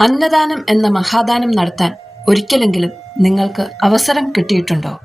അന്നദാനം എന്ന മഹാദാനം നടത്താൻ ഒരിക്കലെങ്കിലും നിങ്ങൾക്ക് അവസരം കിട്ടിയിട്ടുണ്ടോ?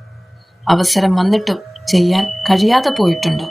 അവസരം വന്നിട്ടും ചെയ്യാൻ കഴിയാതെ പോയിട്ടുണ്ടോ?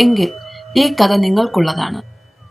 എങ്കിൽ ഈ കഥ നിങ്ങൾക്കുള്ളതാണ്.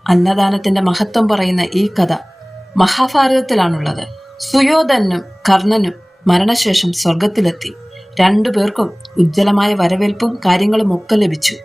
അന്നദാനത്തിന്റെ മഹത്വം പറയുന്ന ഈ കഥ മഹാഭാരതത്തിലാണുള്ളത്. സുയോധനും കർണനും മരണശേഷം സ്വർഗത്തിലെത്തി രണ്ടുപേർക്കും ഉജ്ജ്വലമായ വരവേൽപ്പും കാര്യങ്ങളും ഒക്കെ ലഭിച്ചു.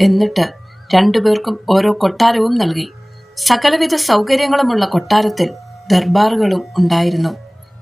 എന്നിട്ട് രണ്ടുപേർക്കും ഓരോ കൊട്ടാരവും നൽകി. സകലവിധ സൗകര്യങ്ങളുമുള്ള കൊട്ടാരത്തിൽ ദർബാറുകളും ഉണ്ടായിരുന്നു.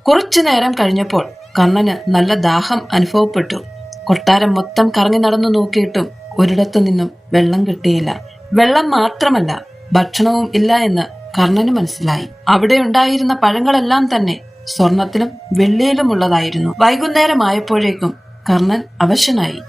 കുറച്ചു നേരം കഴിഞ്ഞപ്പോൾ കർണന് നല്ല ദാഹം അനുഭവപ്പെട്ടു. കൊട്ടാരം മൊത്തം കറങ്ങി നടന്നു നോക്കിയിട്ടും ഒരിടത്തു നിന്നും വെള്ളം കിട്ടിയില്ല. വെള്ളം മാത്രമല്ല ഭക്ഷണവും ഇല്ല എന്ന് കർണന് മനസ്സിലായി. അവിടെ ഉണ്ടായിരുന്ന പഴങ്ങളെല്ലാം തന്നെ സ്വർണത്തിലും വെള്ളിയിലുമുള്ളതായിരുന്നു വൈകുന്നേരമായപ്പോഴേക്കും കർണൻ അവശനായി.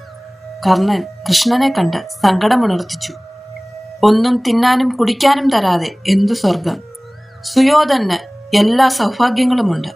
കർണൻ കൃഷ്ണനെ കണ്ട് സങ്കടമുണർത്തിച്ചു. ഒന്നും തിന്നാനും കുടിക്കാനും തരാതെ എന്തു സ്വർഗം സുയോധന് എല്ലാ സൗഭാഗ്യങ്ങളുമുണ്ട്.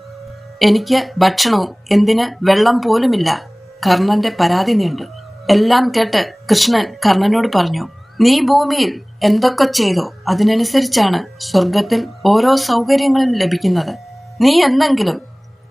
എനിക്ക് ഭക്ഷണവും എന്തിന് വെള്ളം പോലുമില്ല. കർണന്റെ പരാതി നീണ്ടു. എല്ലാം കേട്ട് കൃഷ്ണൻ കർണനോട് പറഞ്ഞു നീ ഭൂമിയിൽ എന്തൊക്കെ ചെയ്തോ അതിനനുസരിച്ചാണ് സ്വർഗത്തിൽ ഓരോ സൗകര്യങ്ങളും ലഭിക്കുന്നത്. നീ എന്നെങ്കിലും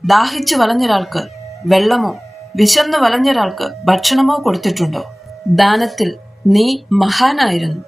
ദാഹിച്ചു വലഞ്ഞൊരാൾക്ക് വെള്ളമോ വിശന്ന് വലഞ്ഞൊരാൾക്ക് ഭക്ഷണമോ കൊടുത്തിട്ടുണ്ടോ? ദാനത്തിൽ നീ മഹാനായിരുന്നു.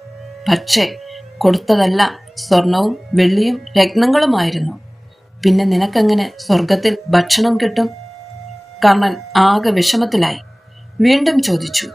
പക്ഷേ കൊടുത്തതല്ല സ്വർണവും വെള്ളിയും രത്നങ്ങളുമായിരുന്നു. പിന്നെ നിനക്കെങ്ങനെ സ്വർഗത്തിൽ ഭക്ഷണം കിട്ടും? കർണൻ ആകെ വിഷമത്തിലായി. വീണ്ടും ചോദിച്ചു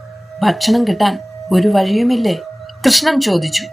ഭക്ഷണം കിട്ടാൻ ഒരു വഴിയുമില്ലേ? കൃഷ്ണൻ ചോദിച്ചു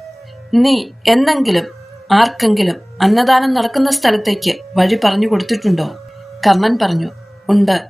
നീ എന്നെങ്കിലും ആർക്കെങ്കിലും അന്നദാനം നടക്കുന്ന സ്ഥലത്തേക്ക് വഴി പറഞ്ഞു കൊടുത്തിട്ടുണ്ടോ? കർണൻ പറഞ്ഞു ഉണ്ട്.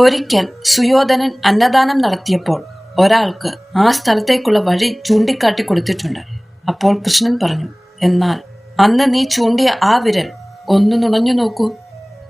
ഒരിക്കൽ സുയോധനൻ അന്നദാനം നടത്തിയപ്പോൾ ഒരാൾക്ക് ആ സ്ഥലത്തേക്കുള്ള വഴി ചൂണ്ടിക്കാട്ടി കൊടുത്തിട്ടുണ്ട്. അപ്പോൾ കൃഷ്ണൻ പറഞ്ഞു എന്നാൽ അന്ന് നീ ചൂണ്ടിയ ആ വിരൽ ഒന്ന് നുണഞ്ഞു നോക്കൂ.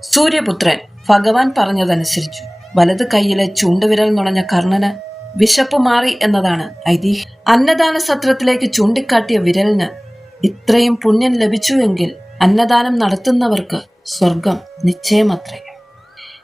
സൂര്യപുത്രൻ ഭഗവാൻ പറഞ്ഞതനുസരിച്ചു. വലത് കൈയിലെ ചൂണ്ടുവിരൽ നുണഞ്ഞ കർണന് വിശപ്പ് മാറി എന്നതാണ് ഐതിഹ്യം. അന്നദാന സത്രത്തിലേക്ക് ചൂണ്ടിക്കാട്ടിയ വിരലിന് ഇത്രയും പുണ്യം ലഭിച്ചുവെങ്കിൽ അന്നദാനം നടത്തുന്നവർക്ക് സ്വർഗം നിശ്ചയമത്രേ.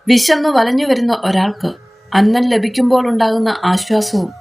വിശന്നു വലഞ്ഞു വരുന്ന ഒരാൾക്ക് അന്നം ലഭിക്കുമ്പോൾ ഉണ്ടാകുന്ന ആശ്വാസവും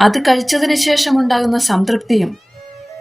അത് കഴിച്ചതിന് ശേഷം ഉണ്ടാകുന്ന സംതൃപ്തിയും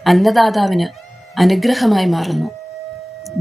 അന്നദാതാവിന് അനുഗ്രഹമായി മാറുന്നു.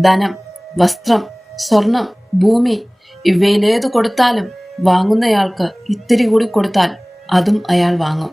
ധനം വസ്ത്രം സ്വർണം ഭൂമി ഇവയിലേത് കൊടുത്താലും വാങ്ങുന്നയാൾക്ക് ഇത്തിരി കൂടി കൊടുത്താൽ അതും അയാൾ വാങ്ങും.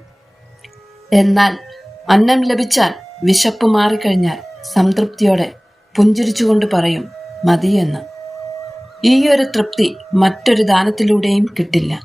എന്നാൽ അന്നം ലഭിച്ചാൽ വിശപ്പ് മാറിക്കഴിഞ്ഞാൽ സംതൃപ്തിയോടെ പുഞ്ചിരിച്ചുകൊണ്ട് പറയും മതിയെന്ന് ഈയൊരു തൃപ്തി മറ്റൊരു ദാനത്തിലൂടെയും കിട്ടില്ല.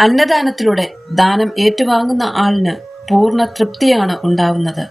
അന്നദാനത്തിലൂടെ ദാനം ഏറ്റുവാങ്ങുന്ന ആളിന് പൂർണ തൃപ്തിയാണ് ഉണ്ടാവുന്നത്.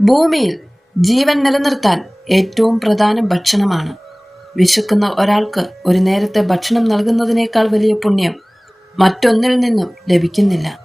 ഭൂമിയിൽ ജീവൻ നിലനിർത്താൻ ഏറ്റവും പ്രധാന ഭക്ഷണമാണ്. വിശക്കുന്ന ഒരാൾക്ക് ഒരു നേരത്തെ ഭക്ഷണം നൽകുന്നതിനേക്കാൾ വലിയ പുണ്യം മറ്റൊന്നിൽ നിന്നും ലഭിക്കുന്നില്ല.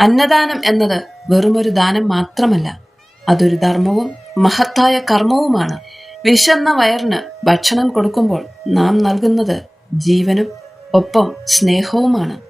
അന്നദാനം എന്നത് വെറുമൊരു ദാനം മാത്രമല്ല അതൊരു ധർമ്മവും മഹത്തായ കർമ്മവുമാണ്. വിശന്ന വയറിന് ഭക്ഷണം കൊടുക്കുമ്പോൾ നാം നൽകുന്നത് ജീവനും ഒപ്പം സ്നേഹവുമാണ്.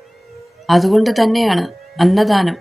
അതുകൊണ്ട് തന്നെയാണ് അന്നദാനം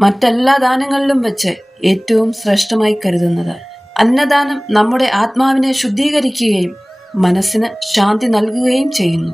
മറ്റെല്ലാ ദാനങ്ങളിലും വെച്ച് ഏറ്റവും ശ്രേഷ്ഠമായി കരുതുന്നത്. അന്നദാനം നമ്മുടെ ആത്മാവിനെ ശുദ്ധീകരിക്കുകയും മനസ്സിന് ശാന്തി നൽകുകയും ചെയ്യുന്നു.